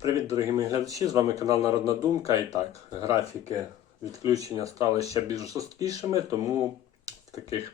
Привіт, дорогі мої глядачі! З вами канал Народна Думка. І так, графіки відключення стали ще більш жорсткішими, тому в таких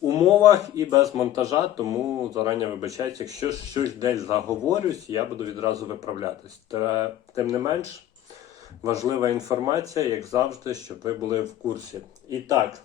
умовах і без монтажа, тому зарані вибачайте, якщо щось десь заговорюсь, я буду відразу виправлятись. Та, тим не менш, важлива інформація, як завжди, щоб ви були в курсі. І так,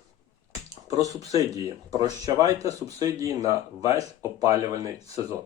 про субсидії. Прощавайте субсидії на весь опалювальний сезон.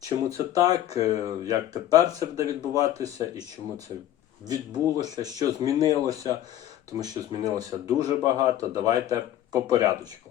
Чому це так? е, Як тепер це буде відбуватися, і чому це відбулося, що змінилося, тому що змінилося дуже багато. Давайте по порядочку.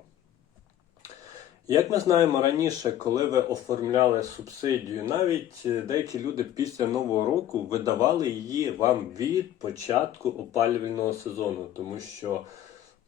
Як ми знаємо раніше, коли ви оформляли субсидію, навіть е, деякі люди після Нового року видавали її вам від початку опалювального сезону, тому що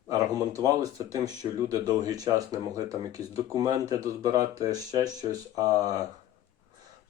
аргументувалося тим, що люди довгий час не могли там якісь документи дозбирати, ще щось. а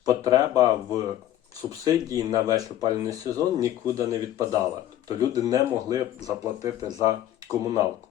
потреба в субсидії на весь опалювальний сезон нікуди не відпадала. Тобто люди не могли заплатити за комуналку.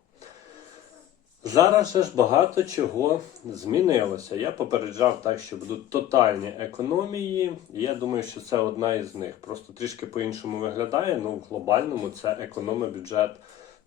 Зараз ж багато чого змінилося. Я попереджав так, що будуть тотальні економії, і я думаю, що це одна із них. Просто трішки по-іншому виглядає. Ну, в глобальному це економить бюджет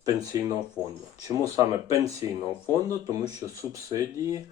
пенсійного фонду. Чому саме пенсійного фонду? Тому що субсидії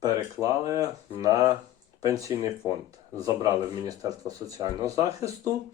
переклали на пенсійний фонд, забрали в Міністерство соціального захисту,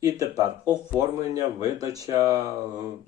і тепер оформлення, видача, е,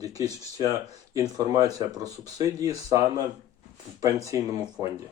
якась вся інформація про субсидії саме в пенсійному фонді.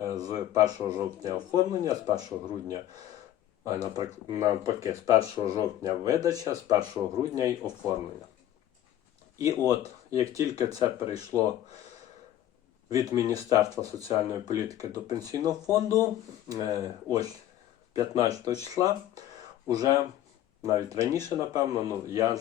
Е, З 1 жовтня оформлення, з 1 грудня, навпаки, з 1 жовтня видача, з 1 грудня й оформлення. І от, як тільки це перейшло від Міністерства соціальної політики до пенсійного фонду, е, ось 15 числа, уже навіть раніше, напевно, ну, я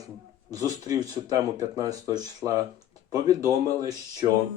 зустрів цю тему 15 числа, повідомили, що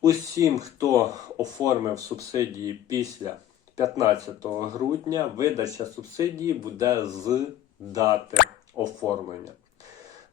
усім, хто оформив субсидії після 15 грудня, видача субсидії буде з дати оформлення.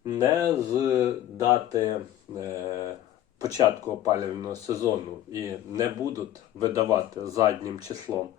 Не з дати е, початку опалювального сезону і не будуть видавати заднім числом,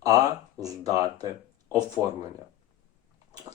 а з дати оформлення.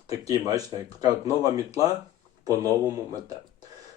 Такі, бачите, як така нова мітла по-новому мете.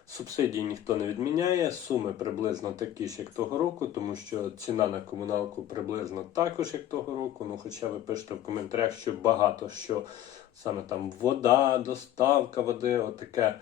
Субсидії ніхто не відміняє, суми приблизно такі ж, як того року, тому що ціна на комуналку приблизно також, як того року. Ну, хоча ви пишете в коментарях, що багато що саме там вода, доставка води, отаке, м,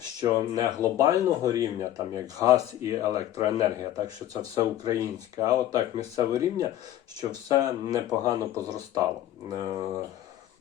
що не глобального рівня, там як газ і електроенергія, так що це все українське, а отак місцевого рівня, що все непогано позростало. Е,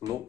ну,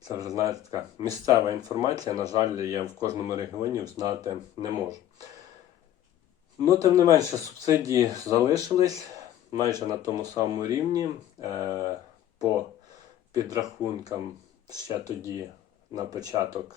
це вже знаєте така місцева інформація. На жаль, я в кожному регіоні знати не можу. Ну, тим не менше, субсидії залишились майже на тому самому рівні. Е, по підрахункам ще тоді на початок,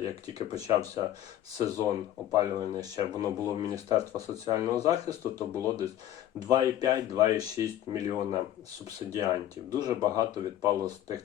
як тільки почався сезон опалювальний, ще воно було в Міністерства соціального захисту, то було десь 2,5-2,6 мільйона субсидіантів. Дуже багато відпало з тих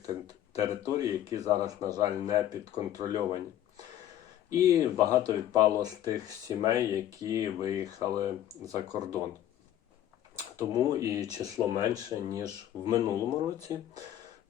територій, які зараз, на жаль, не підконтрольовані. І багато відпало з тих сімей, які виїхали за кордон. Тому і число менше, ніж в минулому році.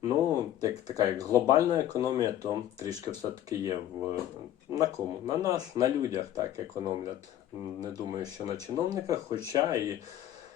Ну, як така як глобальна економія, то трішки все-таки є в на кому? На нас, на людях так економлять. Не думаю, що на чиновниках, хоча і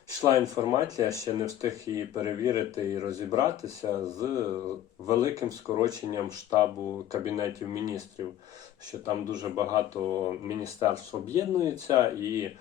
йшла інформація, ще не встиг її перевірити і розібратися з великим скороченням штабу кабінетів міністрів, що там дуже багато міністерств об'єднуються і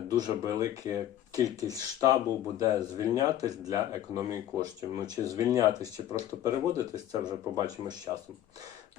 дуже велика кількість штабу буде звільнятись для економії коштів. Ну чи звільнятись, чи просто переводитись, це вже побачимо з часом.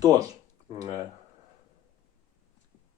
Тож, е,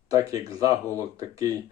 так як заголовок такий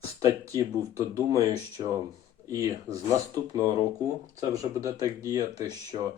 в статті був, то думаю, що і з наступного року це вже буде так діяти, що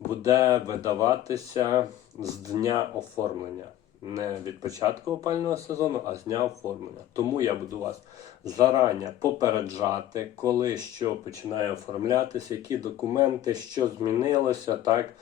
буде видаватися з дня оформлення. Не від початку опального сезону, а з дня оформлення. Тому я буду вас зарані попереджати, коли що починає оформлятися, які документи, що змінилося, так,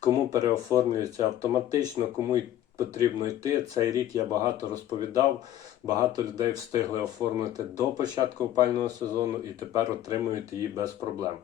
кому переоформлюється автоматично, кому потрібно йти. Цей рік я багато розповідав. Багато людей встигли оформити до початку опального сезону і тепер отримують її без проблем.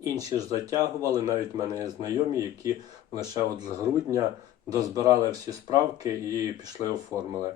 Інші ж затягували, навіть в мене є знайомі, які лише от з грудня дозбирали всі справки і пішли оформили.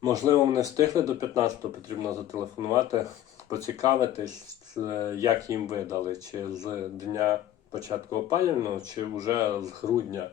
Можливо, вони встигли до 15-го, потрібно зателефонувати, поцікавитись, е, як їм видали, чи з дня початку опалювального, чи вже з грудня,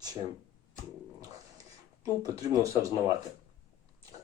чи ну, потрібно все взнавати.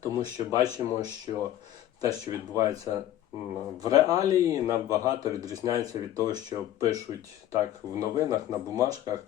Тому що бачимо, що те, що відбувається в реалії, набагато відрізняється від того, що пишуть так в новинах, на бумажках.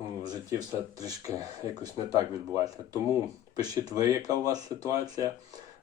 М, В житті все трішки якось не так відбувається. Тому пишіть ви, яка у вас ситуація,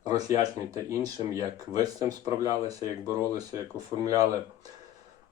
роз'яснюйте іншим, як ви з цим справлялися, як боролися, як оформляли.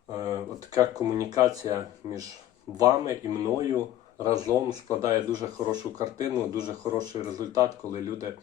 Е, От така комунікація між вами і мною разом складає дуже хорошу картину, дуже хороший результат, коли люди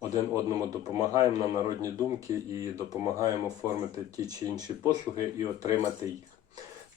один одному допомагаємо на народні думки і допомагаємо оформити ті чи інші послуги і отримати їх.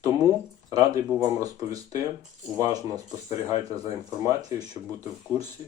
Тому радий був вам розповісти. Уважно спостерігайте за інформацією, щоб бути в курсі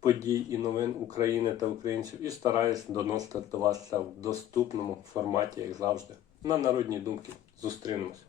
подій і новин України та українців, і стараюсь доносити до вас це в доступному форматі, як завжди. На народні думки. Зустрінемось.